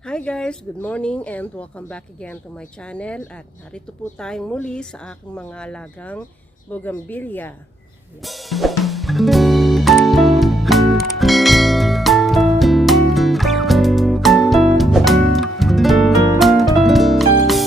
Hi guys, good morning and welcome back again to my channel at narito po tayong muli sa aking mga alagang bougainvillea.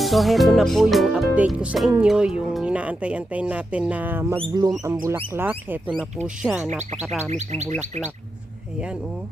So heto na po yung update ko sa inyo, yung inaantay-antay natin na mag-bloom ang bulaklak. Heto na po siya, napakarami pong bulaklak. Ayan oh,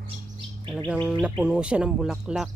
talagang napuno siya ng bulaklak.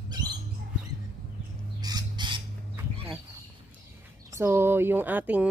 So, yung ating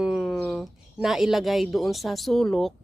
nailagay doon sa sulok,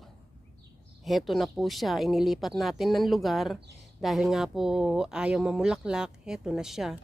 heto na po siya. Inilipat natin ng lugar dahil nga po ayaw mamulaklak, heto na siya.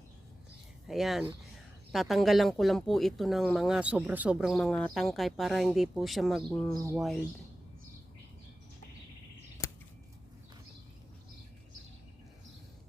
Ayan. Tatanggalan ko lang po ito ng mga sobra-sobrang mga tangkay para hindi po siya mag-wild.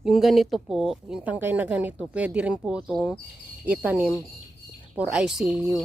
Yung ganito po, yung tangkay na ganito, pwede rin po itong itanim for ICU.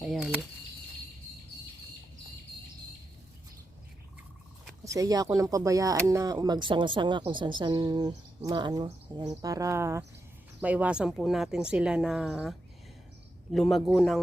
Ayan. Kasi iya ako ng pabayaan na magsanga-sanga kung san-san maano. Ayan, para maiwasan po natin sila na lumago ng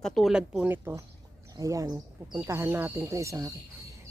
katulad po nito. Ayan, pupuntahan natin ito isa.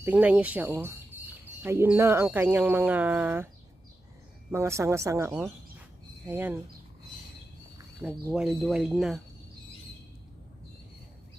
Tingnan niyo siya, oh. Ayun na ang kanyang mga mga sanga-sanga, oh. Ayan. Nag-wild-wild na.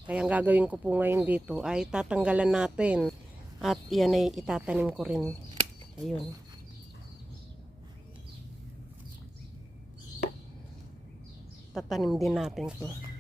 Kaya ang gagawin ko po ngayon dito ay tatanggalan natin. At yan ay itatanim ko rin. Ayun. Tatanim din natin to.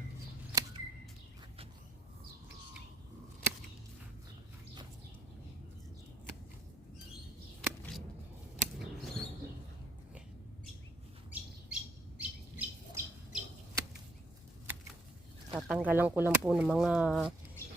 Tatanggalan ko lang po ng mga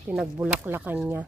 pinagbulaklakan niya.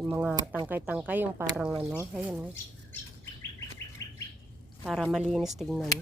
Yung mga tangkay-tangkay, yung parang ano, ayun oh. Para malinis tignan.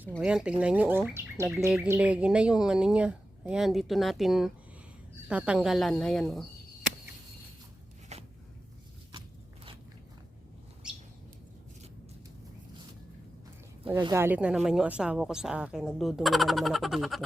So, ayan, tignan nyo oh. Naglegi-legi na yung ano niya. Ayan, dito natin tatanggalan. Ayan oh. Magagalit na naman yung asawa ko sa akin. Nagdudumi na naman ako dito.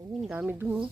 Ayun, dami dun oh.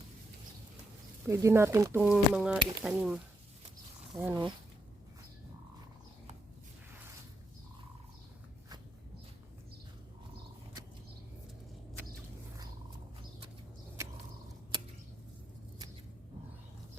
Pwede natin tong mga itanim. Ayan oh.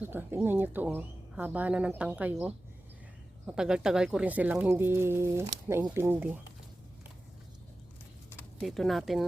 To, tingnan nyo to oh. Haba na ng tangkay oh. Matagal-tagal ko rin silang hindi naintindi. Dito natin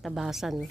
tabasan.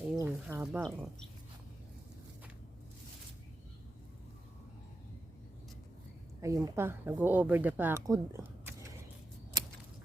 Ayun, haba oh. Ayun pa, nag-over the bakod.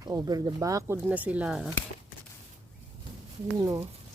Over the bakod na sila. Ayun oh.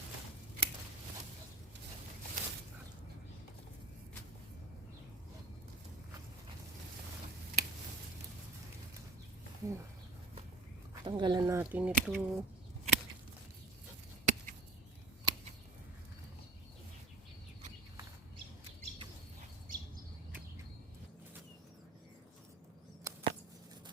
Tanggalan natin ito.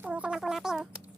Linisan lang po natin.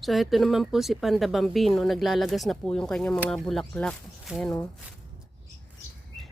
So, ito naman po si Panda Bambino. Naglalagas na po yung kanyang mga bulaklak. Ayan o.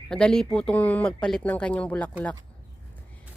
Madali po itong magpalit ng kanyang bulaklak.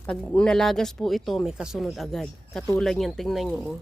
Pag nalagas po ito, may kasunod agad. Katulad yan, tingnan nyo. Oh.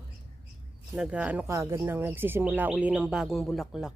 Nag, ano ka agad nang nagsisimula uli ng bagong bulaklak.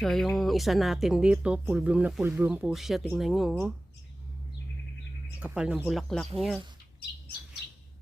So, yung isa natin dito, full bloom na full bloom po siya. Tingnan nyo, oh. Kapal ng bulaklak niya.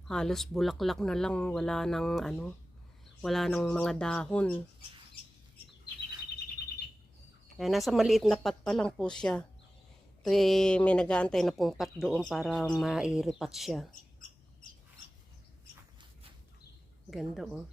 Halos bulaklak na lang, wala nang ano, wala nang mga dahon. Eh, nasa maliit na pat pa lang po siya. Ito eh, may nag-aantay na pong pat doon para mairipat siya. Ganda oh.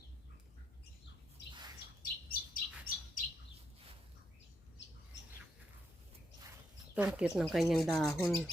Ito ang cute ng kanyang dahon.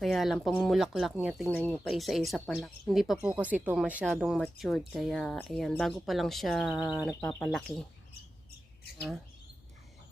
Kaya lang, pamumulaklak niya, tingnan nyo, pa isa-isa pa lang. Hindi pa po kasi ito masyadong matured, kaya, ayan, bago pa lang siya nagpapalaki. Ha?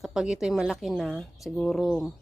Kapag ito'y malaki na, siguro,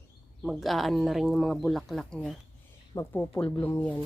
mag-aan na rin yung mga bulaklak niya. Magpupul bloom yan.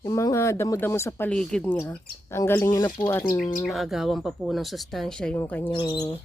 Yung mga damo-damo sa paligid niya, tanggalin niyo na po at naagawan pa po ng sustansya yung kanyang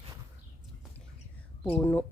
puno.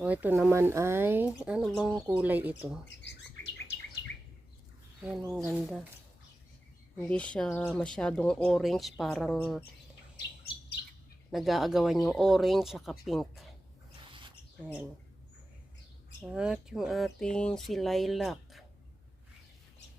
So, ito naman ay, ano bang kulay ito? Yan, ang ganda. Hindi siya masyadong orange, parang nag-aagawan yung orange saka pink. Ayan. At yung ating si lilac.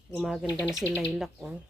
Gumaganda na si lilac, oh.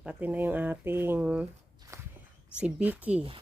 Pati na yung ating si Vicky.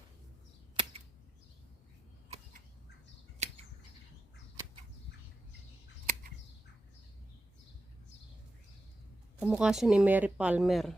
Kamukha siya ni Mary Palmer.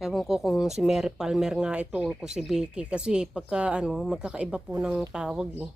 Ewan ko kung si Mary Palmer nga ito o kung si Vicky. Kasi pagka ano, magkakaiba po ng tawag eh.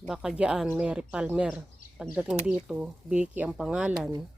Baka diyan, Mary Palmer. Pagdating dito, Vicky ang pangalan.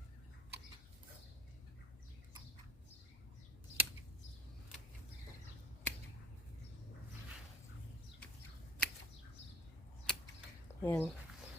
Yan.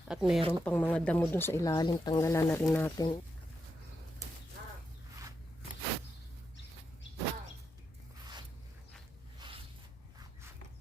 At meron pang mga damo dun sa ilalim. Tanggalan na rin natin.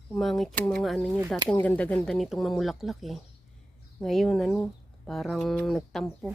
Umangit yung mga ano nyo. Dati ang ganda-ganda nitong mamulaklak eh. Ngayon ano, parang nagtampo.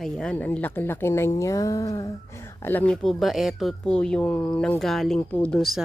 Ayan, ang laki-laki na niya. Alam niyo po ba, eto po yung nanggaling po dun sa,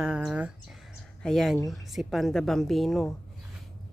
ayan, si Panda Bambino.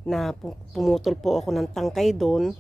Na pu- pumutol po ako ng tangkay doon.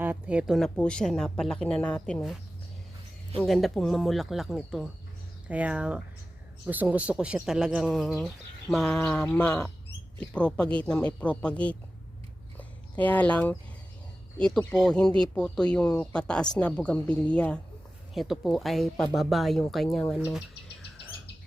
At heto na po siya, napalaki na natin. Oh. Ang ganda pong mamulaklak nito. Kaya gustong gusto ko siya talagang ma, ma i-propagate na ma-propagate. Kaya lang, ito po, hindi po to yung pataas na bugambilya. Ito po ay pababa yung kanyang ano,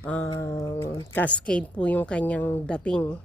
ah, cascade po yung kanyang dating.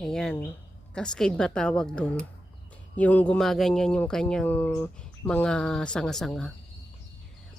Ayan. Cascade ba tawag doon? Yung gumaganyan yung kanyang mga sanga-sanga.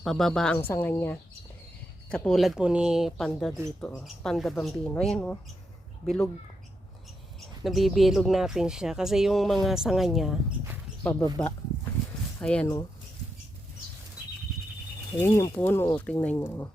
Pababa ang sanga niya. Katulad po ni Panda dito. Panda Bambino. Ayan oh. Bilog. Nabibilog natin siya. Kasi yung mga sanga niya, pababa. Ayan oh. Ayan yung puno oh. Tingnan nyo oh.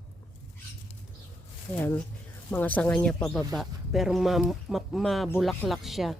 Ayan. Mga sanga niya pababa. Pero ma, ma, mabulaklak siya.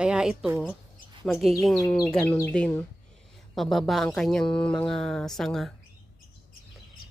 Kaya ito, magiging ganun din. Pababa ang kanyang mga sanga.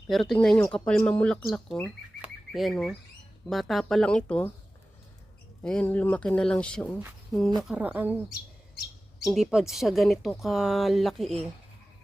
Pero tingnan nyo, kapal mamulaklak ko. Oh. Ayan oh. Bata pa lang ito. Ayan, lumaki na lang siya oh. Nung nakaraan, hindi pa siya ganito kalaki eh.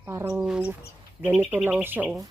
Parang ganito lang siya oh.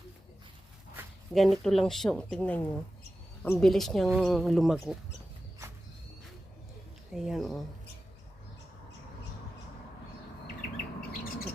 Ganito lang siya oh. Tingnan nyo. Ang bilis niyang lumago. Ayan oh.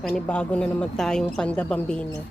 panibago na naman tayong Panda Bambino.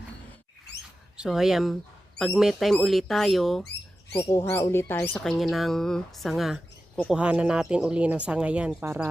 So ayan, pag may time ulit tayo, kukuha uli tayo sa kanya ng sanga. Kukuha na natin uli ng sanga yan para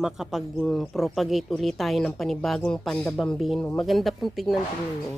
makapag-propagate uli tayo ng panibagong panda bambino. Maganda pong tignan tingnan nyo.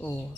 Oh.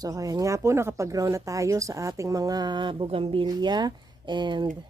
So, ayan nga po, nakapag-grow na tayo sa ating mga bugambilya. And,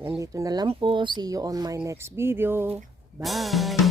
nandito na lang po. See you on my next video. Bye!